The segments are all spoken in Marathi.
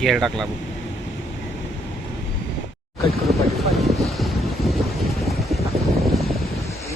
गिअर टाकला बघ कट करू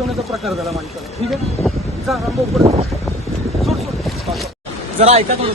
वाचवण्याचा प्रकार झाला माणसाला. ठीक आहे? जा रामभाऊ परत. सोड सोड. जरा ऐका थोडं.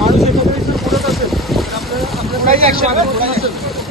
माणूस जर उडत असेल. तर आपलं आपलं काही ऍक्शन असेल.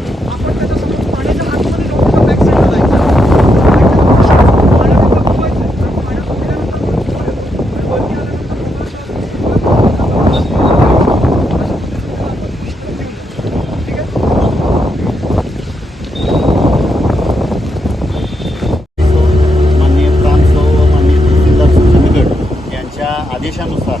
आदेशानुसार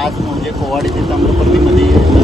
आज म्हणजे कोवाडीतील ताम्रपर्णीमध्ये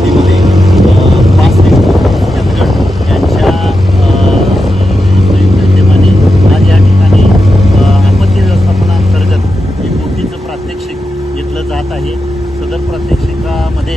क्षेत्रामध्ये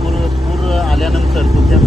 पूर पूर आल्यानंतर कोणत्या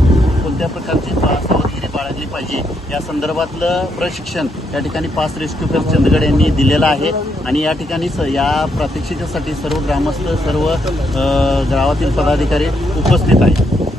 कोणत्या प्रकारची सावधगिरी बाळगली पाहिजे? या संदर्भातलं प्रशिक्षण या ठिकाणी पाच रेस्क्यू फोर्स चंदगड यांनी दिलेलं आहे. आणि या ठिकाणी स या प्रात्यक्षिकासाठी सर्व ग्रामस्थ सर्व गावातील पदाधिकारी उपस्थित आहेत.